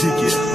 Ziggy.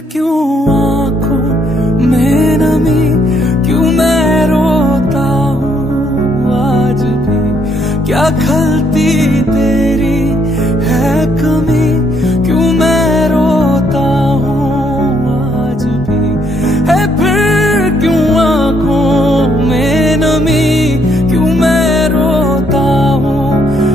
क्यों आँखों में नमी? क्यों मैं रोता हूँ आज भी? क्या खलती तेरी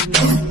Hey.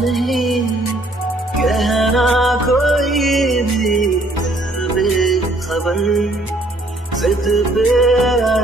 नहीं कहना कोई भी खबर जिद पे आया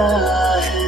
है।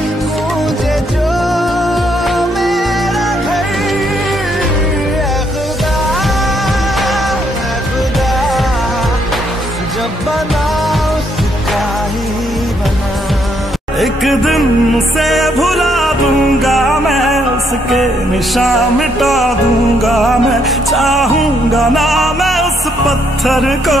दिन से भुला दूँगा मैं, उसके निशा मिटा दूँगा मैं। चाहूँगा ना मैं उस पत्थर को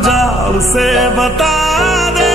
जा उसे बता दे।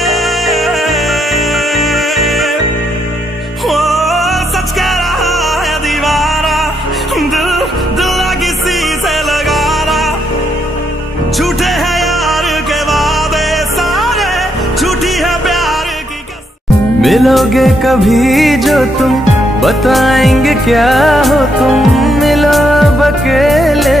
मिलोगे कभी जो तुम बताएँगे क्या हो तुम मिलो अकेले,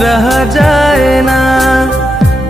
रहा जाए ना।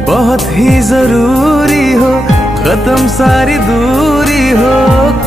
बहुत ही ज़रूरी हो खत्म सारी दूरी हो,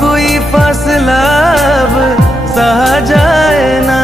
कोई फासला अब सहा जाए ना।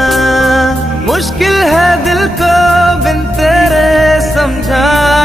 मुश्किल है दिल को बिन तेरे समझाना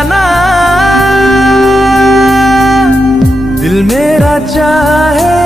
चाहे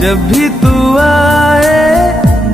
जब भी तू आए,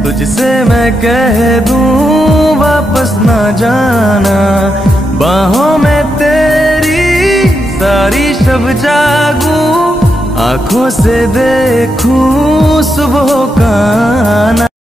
तुझसे मैं कह दूँ, वापस ना जाना। बाहों में तेरी सारी शब जागूं, आँखों से देखूँ सुबह का आना।